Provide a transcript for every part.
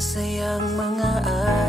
Masasayang mga araw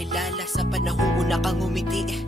nakilala Sa panahong una kang umiti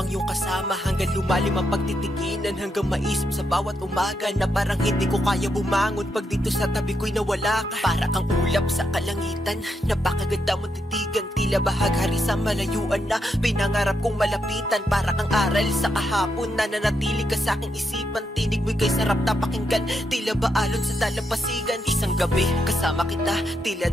ang iyong kasama Hanggang lumalim ang pagtitiginan Hanggang maisip sa bawat umaga Na parang hindi ko kaya bumangon Pag dito sa tabi ko'y nawala ka. Para kang ulap sa kalangitan Napakaganda mo titigan Tila bahaghari sa malayuan na Pinangarap kong malapitan. Para kang aral sa kahapon Nananatili ka sa aking isipan. Tinig mo'y kay sarap na pakinggan Tila ba alon sa dalampasigan Isang gabi kasama kita Tila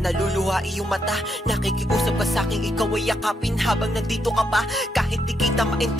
naluluha iyong mata. Nakikiusap ka sa aking ikaw ay yakapin Habang nandito ka pa. Kahit di kita maintindihan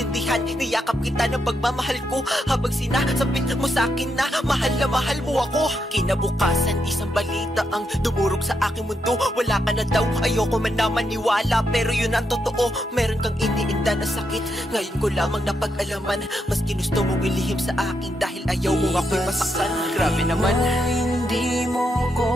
Niyakap kita ng pagmamahal ko. Habang sinasabit mo sa akin na Mahal na mahal mo ako. Kinabukasan isang balita ang dumurog sa aking mundo. Wala ka na daw. Ayoko man na maniwala Pero yun ang totoo. Meron kang iniinda na sakit. Ngayon ko lamang napag-alaman. Mas ginusto mong ilihim sa akin Dahil ayaw mo ako'y masaktan Grabe naman. Hindi mo ko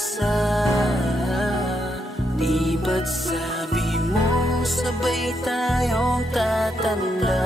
mag-isa Di ba't sabi mo sabay tayong tatanda.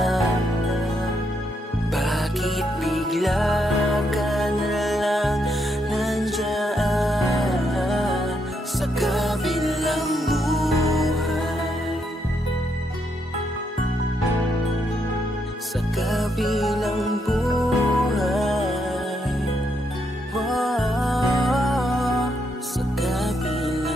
Bakit bigla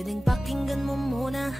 Pwedeng pakinggan mo muna.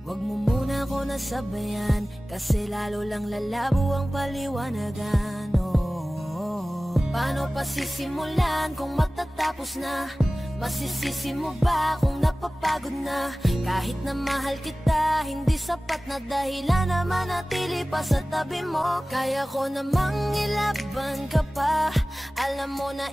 Huwag mo muna ako nasabayan Kasi lalo lang lalabo ang paliwanagan. Oh, Paano pa sisimulan kung matatapos na? Masisisi mo ba kung napapagod na? Kahit na mahal kita Hindi sapat na dahilan na manatili pa sa tabi mo. Kaya ko namang ilaban ka pa. Alam mo na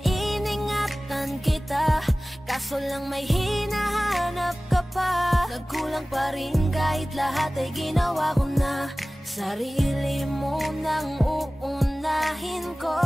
iningatan kita Kaso lang may hinahanap ka pa. Nagkulang pa rin kahit lahat ay ginawa ko na. Sarili mo nang uunahin ko.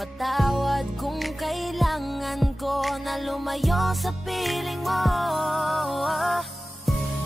Patawad kung kailangan ko na lumayo sa piling mo.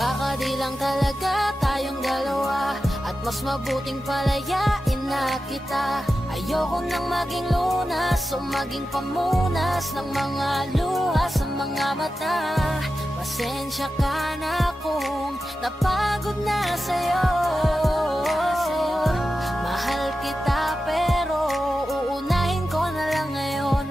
Baka di lang talaga tayong dalawa. At mas mabuting palayain na kita Ayoko nang maging lunas o maging pamunas Ng mga luha sa mga mata. Pasensya ka na kung napagod na sa'yo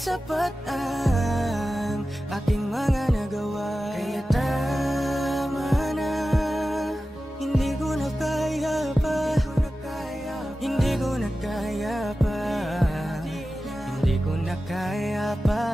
sapat ang aking mga nagawa. Kaya tama na, hindi ko na kaya pa. Hindi ko na kaya pa. Hindi ko na kaya pa.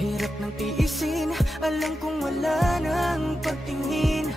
Hirap ng tiisin Alam kong wala nang pagtingin.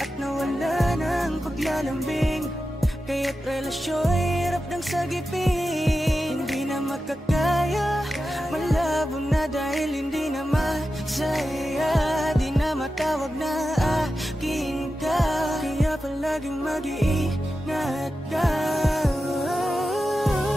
At nawala ng paglalambing Kaya't relasyon hirap ng sagipin. Hindi na makakaya Malabo na dahil hindi na masaya. Di na matawag na akin ka Kaya palaging mag-iingat ka.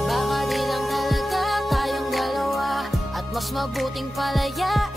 Baka di lang talaga tayong dalawa At mas mabuting palayain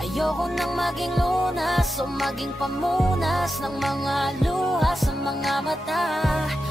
Ayoko nang maging lunas o maging pamunas Ng mga luha sa mga mata.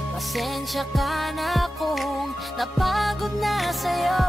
Pasensya ka na kung napagod na sa'yo.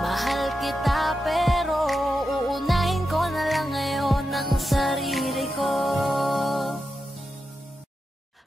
Mahal kita pero uunahin ko na lang ngayon ang sarili ko.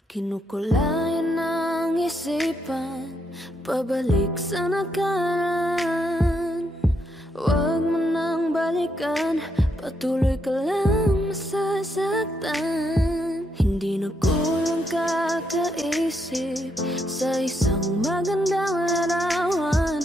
Kinukulayan ng isipan Pabalik sa nakaraan Huwag mo balikan Patuloy ka lang masasaktan Hindi na kulang kakaisip Sa isang magandang larawan.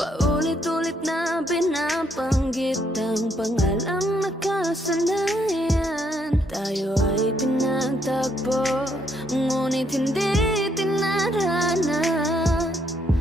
Paulit-ulit na pinapanggit Ang pangalang nakasanayan. Tayo ay pinagtagpo Ngunit hindi tinarana.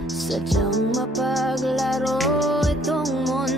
Sadyang mapaglaro itong mundo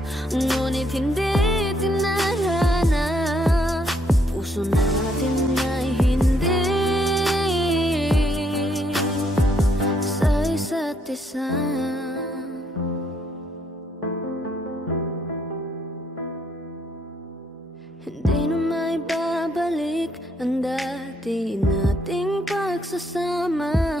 Ang dati nating pagsasama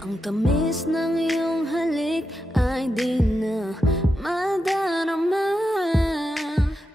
Ang tamis ng iyong halik ay di na madarama.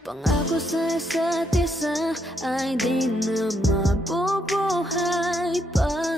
Pangako sa isa't isa ay di na mabubuhay pa.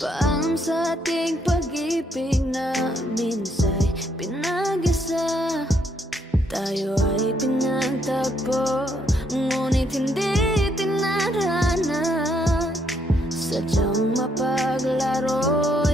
Paalam sa ating pag-ibig na minsay pinag-isa Tayo ay pinagtagpo, ngunit hindi Sadyang mapaglaro.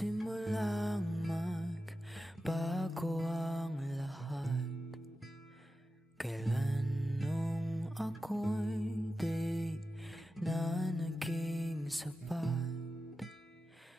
Nagsimulang magbago ang lahat. Kailan nung ako'y di na naging sapat?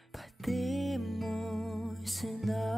Pati mo sinabi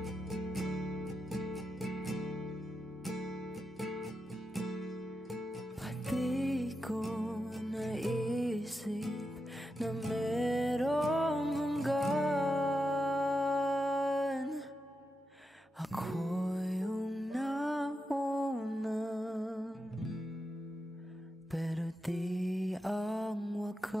the onward cause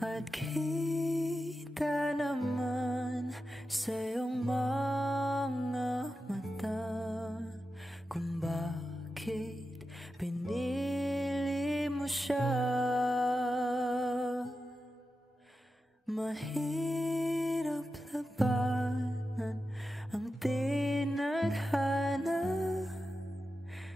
I'd keep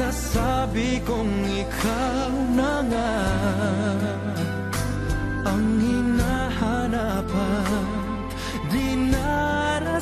nasabi kong ikaw na nga Ang hinahanap at dinarasal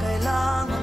kailangan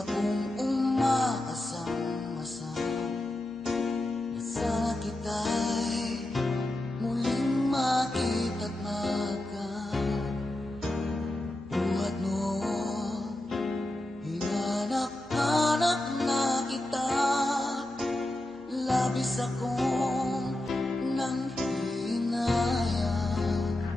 akong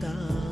cantar.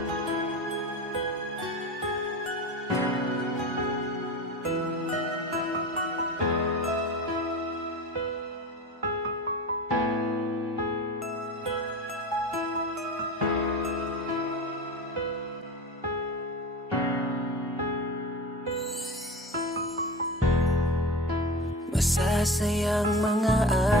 Masasayang mga araw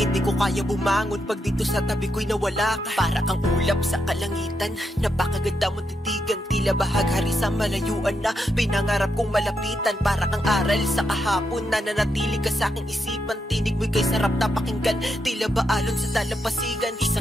hindi ko kaya bumangon Pag dito sa tabi ko'y nawala ka. Para kang ulap sa kalangitan Napakaganda mong titigan. Tila bahaghari sa malayuan na Pinangarap kong malapitan. Para kang aral sa kahapon Nananatili ka sa aking isipan. Tinig mo'y kay sarap na pakinggan. Tila ba alon sa Isang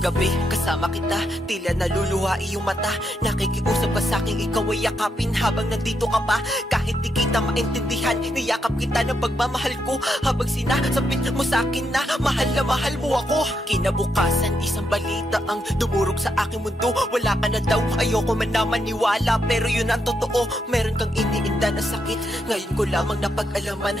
gabi kasama kita. Tila naluluha iyong mata. Nakikiusap ka sa aking ikaw ay yakapin. Habang nandito ka pa Kahit di kita maintindihan Niyakap kita ng pagmamahal ko. Habang sinasapit mo sa akin na Mahal na mahal mo ako. Kinabukasan isang balita ang dumurog sa aking mundo. Wala ka na daw ayoko man na maniwala. Pero yun ang totoo Meron kang iniinda na sakit. Ngayon ko lamang napag-alaman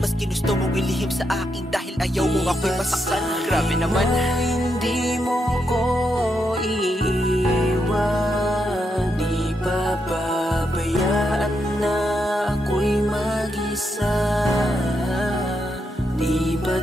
Mas ginusto mong ilihim sa akin Dahil ayaw mo ako'y masaktan Grabe naman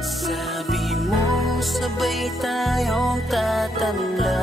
sabi mo sabay tayong tatanda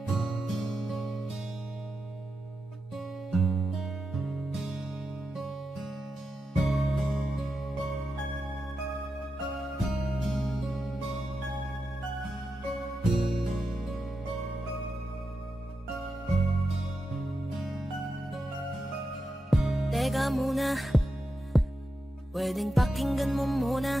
Pwedeng pakinggan mo muna.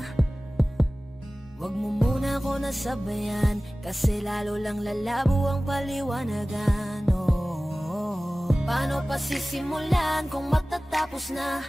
Huwag mo muna ako nasabayan Kasi lalo lang lalabo ang paliwanagan. Oh, Paano pa sisimulan kung matatapos na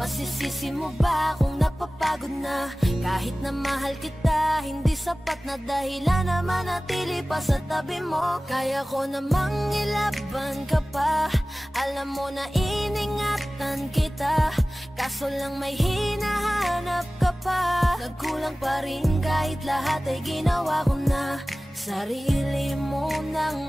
Masisisi mo ba kung napapagod na? Kahit na mahal kita Hindi sapat na dahilan na manatili pa sa tabi mo. Kaya ko namang ilaban ka pa. Alam mo na iningatan kita. Kaso lang may hinahanap ka pa. Nagkulang pa rin kahit lahat ay ginawa ko na. Sarili mo nang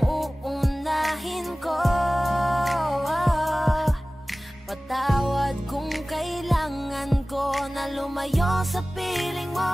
uunahin ko Patawad kung kailangan ko na lumayo sa piling mo.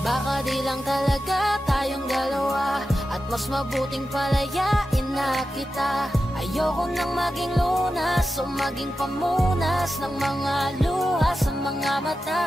Baka di lang talaga tayong dalawa At mas mabuting palayain na kita. Ayoko nang maging lunas O maging pamunas Ng mga luha sa mga mata.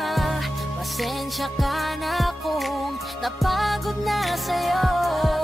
Pasensya ka na kung napagod na sa'yo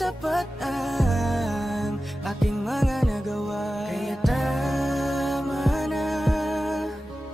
sapat ang aking mga nagawa. Kaya tama na,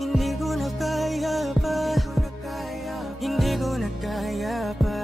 hindi ko na kaya pa. Hindi ko na kaya pa.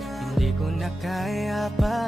Hindi ko na kaya pa.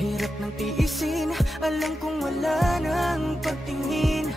Hirap ng tiisin Alam kong wala nang pagtingin.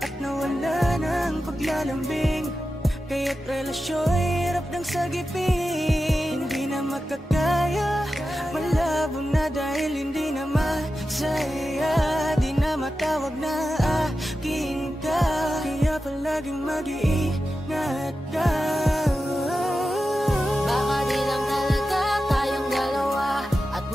At nawala ng paglalambing Kaya't relasyo'y hirap ng sagipin. Hindi na makakaya Malabo na dahil hindi na masaya. Di na matawag na akin ka. Kaya palaging mag-iingat ka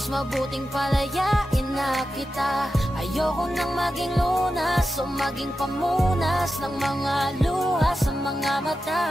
mas mabuting palayain na kita. Ayoko nang maging lunas O maging pamunas Ng mga luha sa mga mata.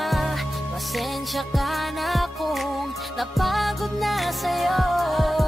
Pasensya ka na kung napagod na sa'yo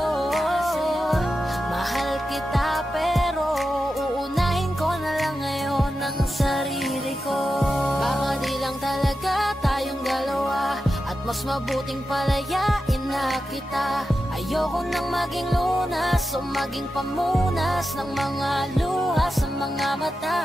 mas mabuting palayain na kita. Ayoko nang maging lunas O maging pamunas Ng mga luha sa mga mata.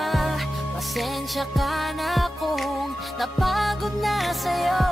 Pasensya ka na kung napagod na sa'yo.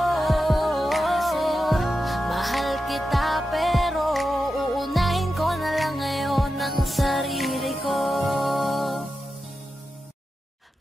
Mahal kita pero uunahin ko na lang ngayon ang sarili ko.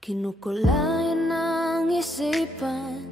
Kinukulayan ng isipan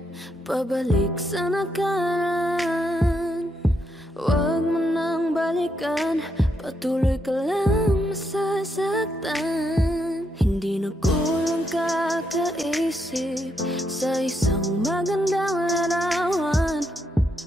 Pabalik sa nakaraan Huwag mo nang balikan. Patuloy ka lang masasaktan. Hindi na kulang kakaisip Sa isang magandang larawan.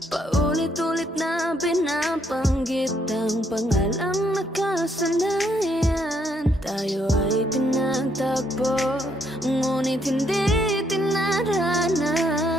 Paulit-ulit na pinapanggit Ang pangalang nakasanayan. Tayo ay pinagtagpo Ngunit hindi tinarana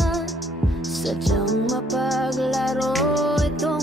Sadyang mapaglaro itong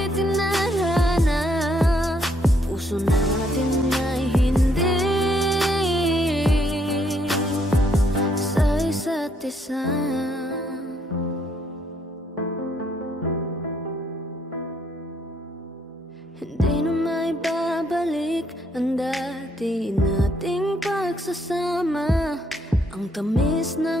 tamis ng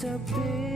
ka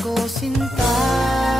ko sinta